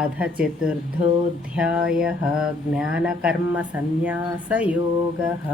अध चतुर्थोऽध्यायः ज्ञानकर्मसन्न्यासयोगः।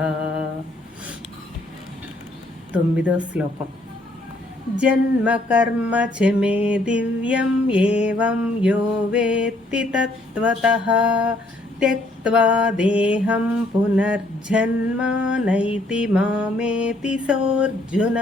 तोमिदो श्लोकम् जन्मकर्म च मे दिव्यम् एवं यो वेत्ति तत्त्वतः त्यक्त्वा देहं पुनर्जन्मा नैति मामेति सोऽर्जुन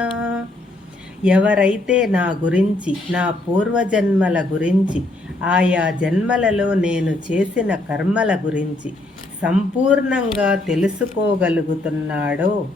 ఎవరైతే నా గురించి నా పూర్వజన్మల గురించి ఆయా జన్మలలో నేను చేసిన కర్మల గురించి సంపూర్ణంగా తెలుసుకోగలుగుతున్నాడో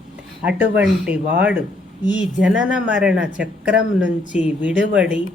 అటువంటి వాడు ఈ జనన మరణ చక్రం నుంచి విడువడి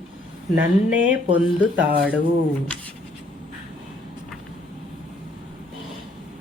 నన్నే పొందుతాడు.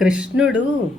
కృష్ణుడు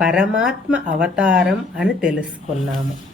పరమాత్మ అవతారం అని తెలుసుకున్నాము.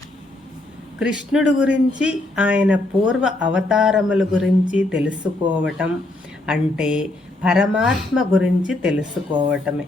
కృష్ణుడు గురించి ఆయన పూర్వ అవతారముల గురించి తెలుసుకోవటం అంటే పరమాత్మ గురించి తెలుసుకోవటమే.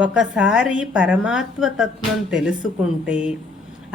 ఒకసారి పరమాత్మ తత్వం తెలుసుకుంటే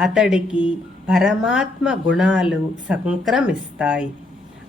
అతడికి పరమాత్మ గుణాలు సంక్రమిస్తాయి.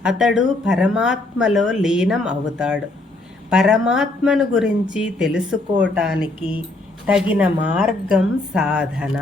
అతడు పరమాత్మలో లీనం అవుతాడు. పరమాత్మను గురించి తెలుసుకోవటానికి తగిన మార్గం సాధన.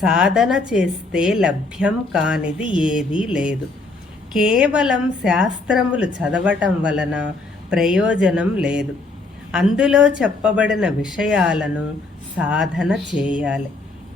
సాధన చేస్తే లభ్యం కానిది ఏదీ లేదు. కేవలం శాస్త్రములు చదవటం వలన ప్రయోజనం లేదు. అందులో చెప్పబడిన విషయాలను సాధన చేయాలి.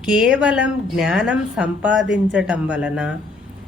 కేవలం జ్ఞానం సంపాదించటం వలన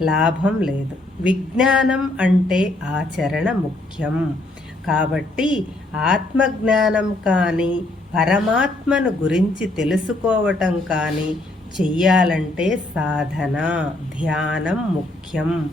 లాభం లేదు. విజ్ఞానం అంటే ఆచరణ ముఖ్యం. కాబట్టి ఆత్మజ్ఞానం కానీ పరమాత్మను గురించి తెలుసుకోవటం కానీ చెయ్యాలంటే సాధన ధ్యానం ముఖ్యం.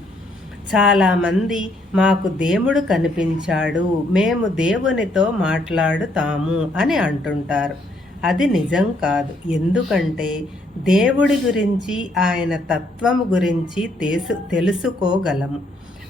చాలామంది మాకు దేవుడు కనిపించాడు మేము దేవునితో మాట్లాడుతాము అని అంటుంటారు. అది నిజం కాదు. ఎందుకంటే దేవుడి గురించి ఆయన తత్వము గురించి తెలుసు తెలుసుకోగలము.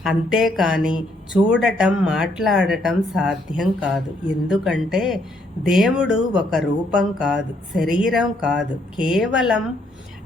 అంతేకాని చూడటం మాట్లాడటం సాధ్యం కాదు. ఎందుకంటే దేవుడు ఒక రూపం కాదు శరీరం కాదు. కేవలం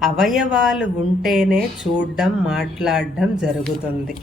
అవయవాలు ఉంటేనే చూడడం మాట్లాడడం జరుగుతుంది.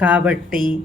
కాబట్టి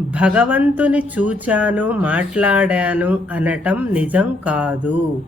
భగవంతుని చూచాను మాట్లాడాను అనటం నిజం కాదు.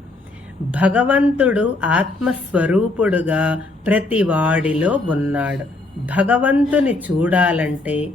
భగవంతుడు ఆత్మస్వరూపుడుగా ప్రతి వాడిలో ఉన్నాడు. భగవంతుని చూడాలంటే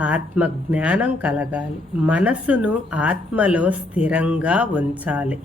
ఆత్మజ్ఞానం కలగాలి. మనసును ఆత్మలో స్థిరంగా ఉంచాలి.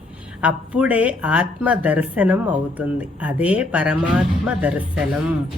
అప్పుడే ఆత్మ దర్శనం అవుతుంది. అదే పరమాత్మ దర్శనం.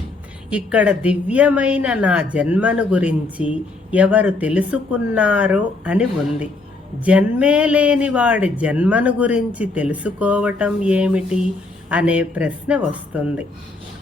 ఇక్కడ దివ్యమైన నా జన్మను గురించి ఎవరు తెలుసుకున్నారో అని ఉంది. జన్మే లేని వాడి జన్మను గురించి తెలుసుకోవటం ఏమిటి? అనే ప్రశ్న వస్తుంది.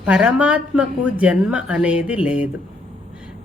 పరమాత్మకు జన్మ అనేది లేదు.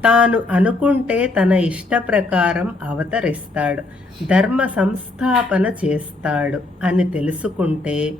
తాను అనుకుంటే తన ఇష్ట ప్రకారం అవతరిస్తాడు. ధర్మ సంస్థాపన చేస్తాడు అని తెలుసుకుంటే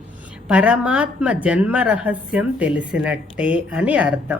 పరమాత్మ జన్మ రహస్యం తెలిసినట్టే అని అర్థం.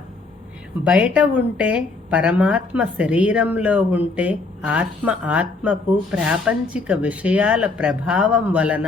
బయట ఉంటే పరమాత్మ శరీరంలో ఉంటే ఆత్మ ఆత్మకు ప్రాపంచిక విషయాల ప్రభావం వలన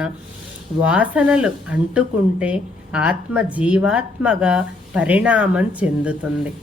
వాసనలు అంటుకుంటే ఆత్మ జీవాత్మగా పరిణామం చెందుతుంది.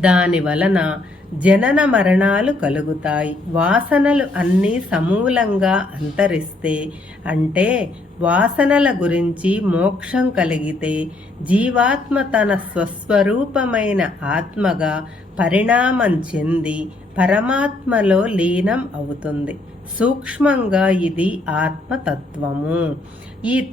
దాని వలన జనన మరణాలు కలుగుతాయి. వాసనలు అన్నీ సమూలంగా అంతరిస్తే అంటే వాసనల గురించి మోక్షం కలిగితే జీవాత్మ తన స్వస్వరూపమైన ఆత్మగా పరిణామం చెంది పరమాత్మలో లీనం అవుతుంది. సూక్ష్మంగా ఇది ఆత్మతత్వము. ఈ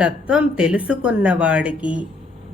తత్వం తెలుసుకున్నవాడికి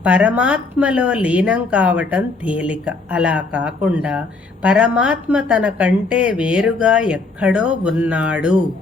పరమాత్మలో లీనం కావటం తేలిక. అలా కాకుండా పరమాత్మ తన కంటే వేరుగా ఎక్కడో ఉన్నాడు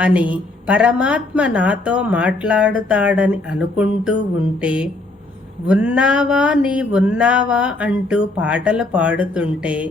అని పరమాత్మ నాతో మాట్లాడుతాడని అనుకుంటూ ఉంటే ఉన్నావా నీ ఉన్నావా అంటూ పాటలు పాడుతుంటే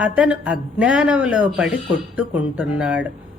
అతను అజ్ఞానంలో పడి కొట్టుకుంటున్నాడు.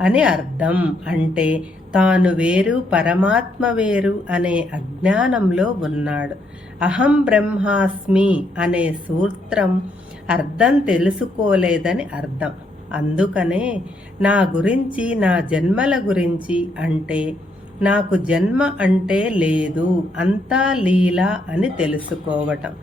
అని అర్థం. అంటే తాను వేరు పరమాత్మ వేరు అనే అజ్ఞానంలో ఉన్నాడు. అహం బ్రహ్మాస్మి అనే సూత్రం అర్థం తెలుసుకోలేదని అర్థం. అందుకనే నా గురించి నా జన్మల గురించి అంటే నాకు జన్మ అంటే లేదు అంతా లీల అని తెలుసుకోవటం.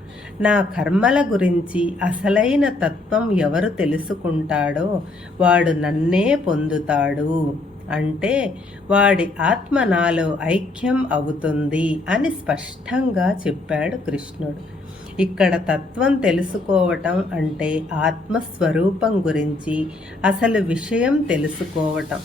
నా కర్మల గురించి అసలైన తత్వం ఎవరు తెలుసుకుంటాడో వాడు నన్నే పొందుతాడు. అంటే వాడి ఆత్మ నాలో ఐక్యం అవుతుంది అని స్పష్టంగా చెప్పాడు కృష్ణుడు. ఇక్కడ తత్వం తెలుసుకోవటం అంటే ఆత్మస్వరూపం గురించి అసలు విషయం తెలుసుకోవటం.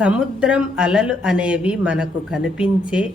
సముద్రం అలలు అనేవి మనకు కనిపించే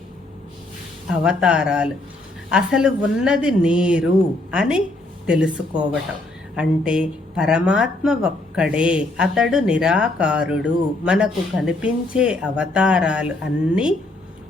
అవతారాలు. అసలు ఉన్నది నీరు అని తెలుసుకోవటం. అంటే పరమాత్మ ఒక్కడే అతడు నిరాకారుడు మనకు కనిపించే అవతారాలు అన్నీ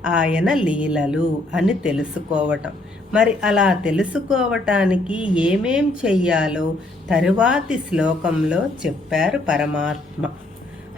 ఆయన లీలలు అని తెలుసుకోవటం. మరి అలా తెలుసుకోవటానికి ఏమేం చెయ్యాలో తరువాతి శ్లోకంలో చెప్పారు పరమాత్మ.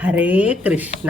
హరే కృష్ణ.